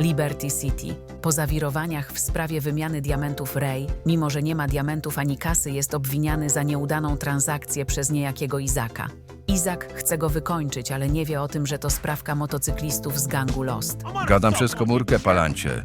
Liberty City. Po zawirowaniach w sprawie wymiany diamentów Ray, mimo że nie ma diamentów ani kasy, jest obwiniany za nieudaną transakcję przez niejakiego Izaka. Izak chce go wykończyć, ale nie wie o tym, że to sprawka motocyklistów z gangu Lost. Gadam przez komórkę, palancie.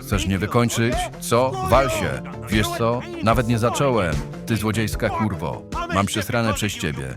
Chcesz mnie wykończyć? Co? Wal się. Wiesz co? Nawet nie zacząłem. Ty złodziejska kurwo. Mam przesrane przez ciebie.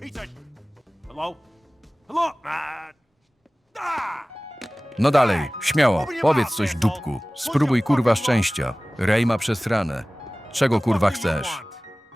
No dalej, śmiało. Powiedz coś, dupku. Spróbuj kurwa szczęścia. Rej ma przesrane. Czego kurwa chcesz?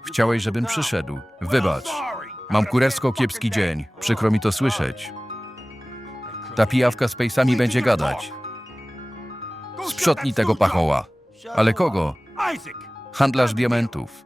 Chciałeś, żebym przyszedł. Wybacz. Mam kurewsko kiepski dzień. Przykro mi to słyszeć. Ta pijawka z pejsami będzie gadać. Sprzątnij tego pachoła. Ale kogo? Handlarz diamentów.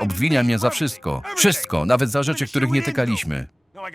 Obwinia mnie za wszystko. Wszystko, nawet za rzeczy, których nie tykaliśmy.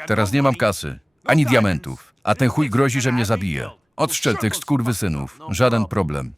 Teraz nie mam kasy, ani diamentów, a ten chuj grozi, że mnie zabije. Odszczel tych skurwysynów, żaden problem.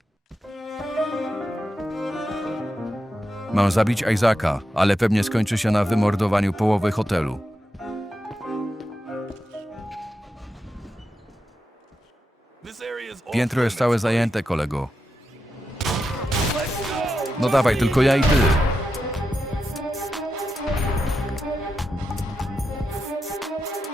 Mam zabić Isaaca, ale pewnie skończy się na wymordowaniu połowy hotelu. Piętro jest całe zajęte, kolego. No dawaj, tylko ja i ty.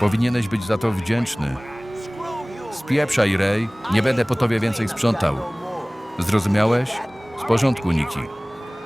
Powinieneś być za to wdzięczny. Spieprzaj, Ray. Nie będę po tobie więcej sprzątał. Zrozumiałeś? W porządku, Niki.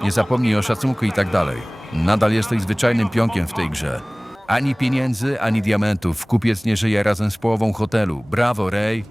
Nie zapomnij o szacunku i tak dalej. Nadal jesteś zwyczajnym pionkiem w tej grze. Ani pieniędzy, ani diamentów. Kupiec nie żyje razem z połową hotelu. Brawo, Ray.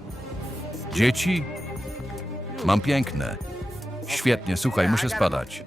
Dzieci? Mam piękne. Świetnie, słuchaj, muszę spadać.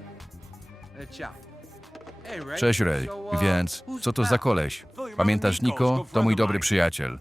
Cześć, Ray. Więc, co to za koleś? Pamiętasz Niko? To mój dobry przyjaciel.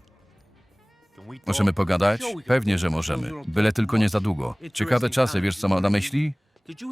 Możemy pogadać? Pewnie, że możemy. Byle tylko nie za długo. Ciekawe czasy, wiesz co mam na myśli?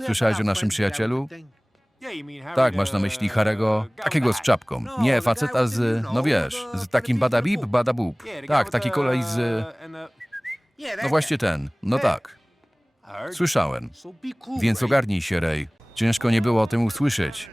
Słyszałeś o naszym przyjacielu? Tak, masz na myśli Harego, takiego z czapką. Nie, faceta z, no wiesz, z takim badabib, badabub. Tak, taki kolej z... No właśnie ten, no tak. Słyszałem. Więc ogarnij się, Ray. Ciężko nie było o tym usłyszeć.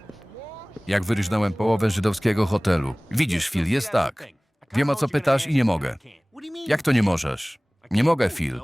Jak wyryżnąłem połowę żydowskiego hotelu. Widzisz, Phil, jest tak. Wiem o co pytasz i nie mogę. Jak to nie możesz? Nie mogę, Phil.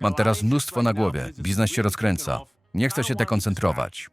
Mam teraz mnóstwo na głowie. Biznes się rozkręca. Nie chcę się dekoncentrować.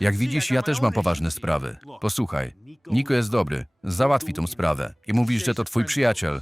Jak widzisz, ja też mam poważne sprawy. Posłuchaj, Niko jest dobry. Załatwi tą sprawę. I mówisz, że to twój przyjaciel.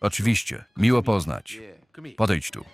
Oczywiście. Miło poznać. Podejdź tu.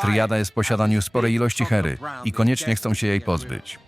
Triada jest w posiadaniu sporej ilości hery i koniecznie chcą się jej pozbyć.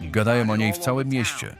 Gadają o niej w całym mieście.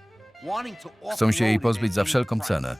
Chcą się jej pozbyć za wszelką cenę.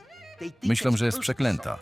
Myślą, że jest przeklęta.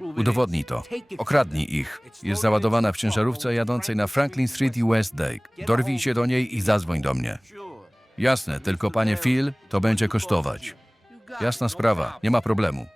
Udowodnij to. Okradnij ich. Jest załadowana w ciężarówce jadącej na Franklin Street i Westgate. Dorwij się do niej i zadzwoń do mnie. Jasne, tylko panie Phil, to będzie kosztować. Jasna sprawa, nie ma problemu.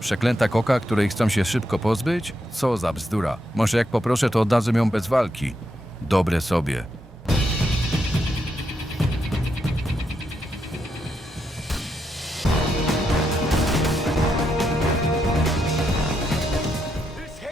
Przeklęta koka, której chcą się szybko pozbyć? Co za bzdura. Może jak poproszę, to oddadzą ją bez walki. Dobre sobie.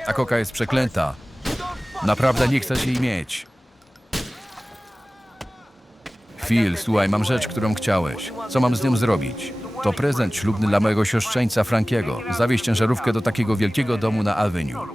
Ta koka jest przeklęta. Naprawdę nie chcesz jej mieć. Phil, słuchaj, mam rzecz, którą chciałeś. Co mam z nią zrobić? To prezent ślubny dla mojego siostrzeńca Frankiego. Zawieź ciężarówkę do takiego wielkiego domu na Avenue.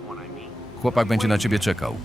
Chłopak będzie na ciebie czekał.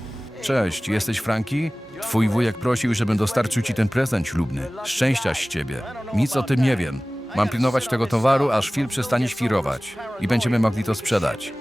Cześć, jesteś Franki? Twój wujek prosił, żebym dostarczył ci ten prezent ślubny. Szczęścia z ciebie. Nic o tym nie wiem. Mam pilnować tego towaru, aż Phil przestanie świrować. I będziemy mogli to sprzedać.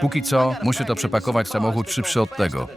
Póki co, muszę to przepakować w samochód szybszy od tego.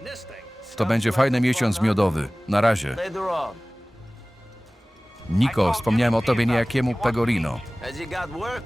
To będzie fajny miesiąc miodowy. Na razie. Niko, wspomniałem o tobie niejakiemu Pegorino.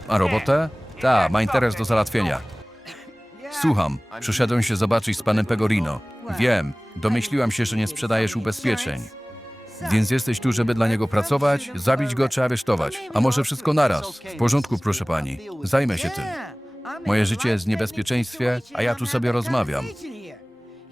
A robotę? Ta, ma interes do załatwienia. Słucham, przyszedłem się zobaczyć z panem Pegorino. Wiem, domyśliłam się, że nie sprzedajesz ubezpieczeń. Więc jesteś tu, żeby dla niego pracować, zabić go czy aresztować. A może wszystko naraz? W porządku, proszę pani. Zajmę się tym. Moje życie jest w niebezpieczeństwie, a ja tu sobie rozmawiam.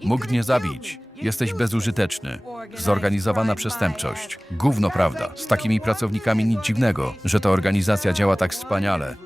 Mógł mnie zabić. Jesteś bezużyteczny. Zorganizowana przestępczość. Gówno prawda. Z takimi pracownikami nic dziwnego, że ta organizacja działa tak wspaniale.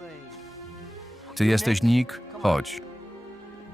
Ty jesteś Nick? Chodź.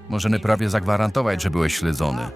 Możemy prawie zagwarantować, że byłeś śledzony.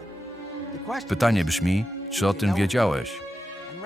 Pytanie brzmi, czy o tym wiedziałeś?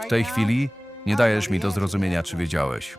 W tej chwili nie dajesz mi do zrozumienia, czy wiedziałeś.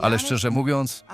Ale szczerze mówiąc,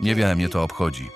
niewiele mnie to obchodzi.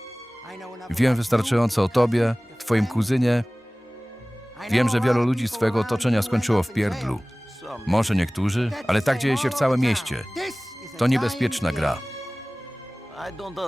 Wiem wystarczająco o tobie, twoim kuzynie. Wiem, że wielu ludzi z twojego otoczenia skończyło w pierdlu. Może niektórzy, ale tak dzieje się w całym mieście. To niebezpieczna gra.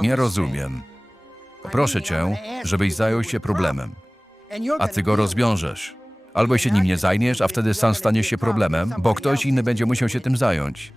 Nie rozumiem. Proszę cię, żebyś zajął się problemem, a ty go rozwiążesz. Albo się nim nie zajmiesz, a wtedy sam stanie się problemem, bo ktoś inny będzie musiał się tym zająć.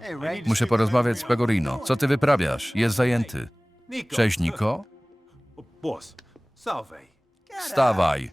Muszę porozmawiać z Pegorino. Co ty wyprawiasz? Jest zajęty. Cześć, Niko. Boss, salve. Wstawaj.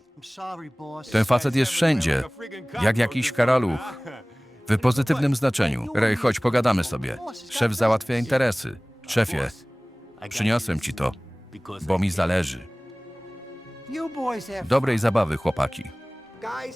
Ten facet jest wszędzie, jak jakiś karaluch. W pozytywnym znaczeniu. Rej, chodź, pogadamy sobie. Szef załatwia interesy. Szefie, przyniosłem ci to, bo mi zależy. Dobrej zabawy, chłopaki.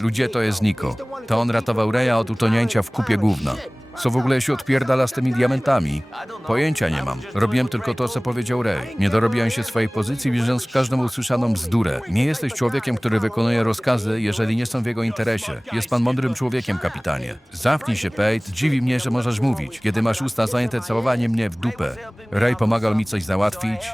Ludzie, to jest Niko. To on ratował Reja od utonięcia w kupie gówna. Co w ogóle się odpierdala z tymi diamentami? Pojęcia nie mam. Robiłem tylko to, co powiedział Ray. Nie dorobiłem się swojej pozycji, wierząc w każdą usłyszaną bzdurę. Nie jesteś człowiekiem, który wykonuje rozkazy, jeżeli nie są w jego interesie. Jest pan mądrym człowiekiem, kapitanie. Zamknij się, Pate. Dziwi mnie, że możesz mówić, kiedy masz usta zajęte całowaniem mnie w dupę. Ray pomagał mi coś załatwić,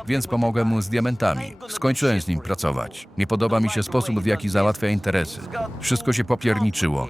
więc pomogłem mu z diamentami. Skończyłem z nim pracować. Nie podoba mi się sposób, w jaki załatwia interesy. Wszystko się popierniczyło.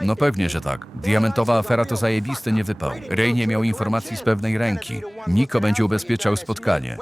No pewnie, że tak. Diamentowa afera to zajebisty niewypał. Ray nie miał informacji z pewnej ręki. Niko będzie ubezpieczał spotkanie.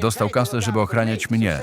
Dostał kasę, żeby ochraniać mnie.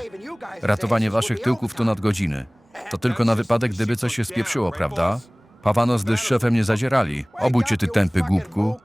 Ratowanie waszych tyłków to nadgodziny. To tylko na wypadek, gdyby coś się spieprzyło, prawda? Pawanos z szefem nie zadzierali. Obudź się, ty tępy głupku.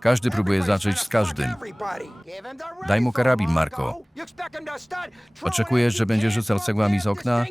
Każdy próbuje zacząć z każdym. Daj mu karabin, Marko. Oczekujesz, że będzie rzucał cegłami z okna?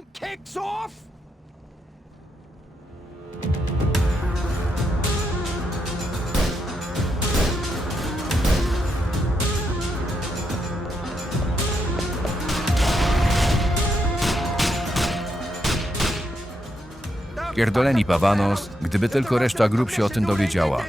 Pierdoleni Pawanos, gdyby tylko reszta grup się o tym dowiedziała.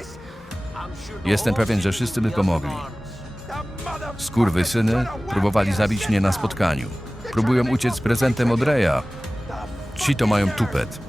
Jestem pewien, że wszyscy by pomogli. Skurwysyny próbowali zabić mnie na spotkaniu. Próbują uciec z prezentem od Reja. Ci to mają tupet.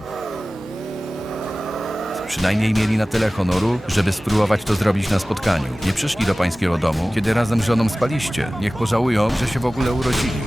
Przynajmniej mieli na tyle honoru, żeby spróbować to zrobić na spotkaniu. Nie przyszli do pańskiego domu, kiedy razem z żoną spaliście. Niech pożałują, że się w ogóle urodzili.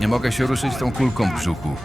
Nie mogę się ruszyć tą kulką w brzuchu.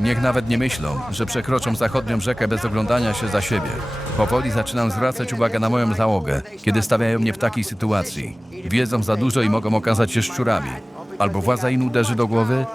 Niech nawet nie myślą, że przekroczą zachodnią rzekę bez oglądania się za siebie. Powoli zaczynam zwracać uwagę na moją załogę, kiedy stawiają mnie w takiej sytuacji. Wiedzą za dużo i mogą okazać się szczurami. Albo władza im uderzy do głowy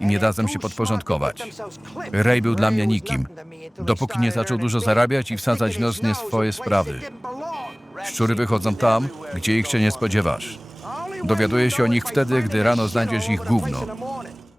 i nie dadzą się podporządkować. Ray był dla mnie nikim, dopóki nie zaczął dużo zarabiać i wsadzać nos nie swoje sprawy. Szczury wychodzą tam, gdzie ich się nie spodziewasz. Dowiaduję się o nich wtedy, gdy rano znajdziesz ich gówno.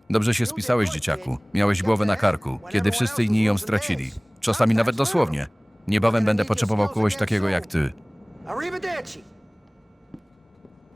Dobrze się spisałeś, dzieciaku. Miałeś głowę na karku, kiedy wszyscy inni ją stracili. Czasami nawet dosłownie. Niebawem będę potrzebował kogoś takiego jak ty.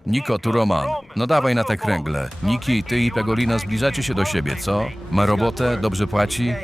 Niko, tu Roman. No dawaj na te kręgle. Niki, ty i Pegolina zbliżacie się do siebie, co? Ma robotę, dobrze płaci?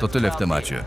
To tyle w temacie.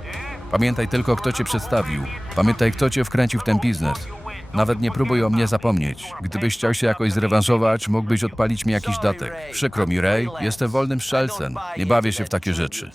Pamiętaj tylko, kto cię przedstawił. Pamiętaj, kto cię wkręcił w ten biznes. Nawet nie próbuj o mnie zapomnieć. Gdybyś chciał się jakoś zrewanżować, mógłbyś odpalić mi jakiś datek. Przykro mi, Ray, jestem wolnym strzelcem. Nie bawię się w takie rzeczy.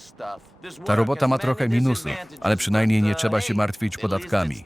Ta robota ma trochę minusów, ale przynajmniej nie trzeba się martwić podatkami.